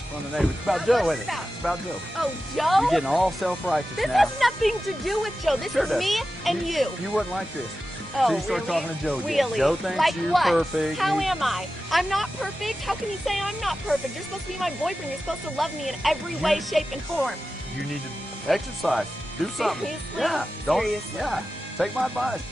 the neighbors. It's about Joe, isn't it? about? It's about Joe. Oh, Joe? You're getting all self-righteous this now. has nothing to do with Joe. This Sure is does. me and you. You wouldn't like this. Oh, so you start really? talking to Joe. again. Really? Joe thinks like you're what? perfect. How You- am I? I'm not perfect. How can you say I'm not perfect? You're supposed to be my boyfriend. You're supposed to love me in every way, shape, and form. you need to exercise. Do something. Seriously? Yeah. Don't. Seriously? Yeah. Take my advice.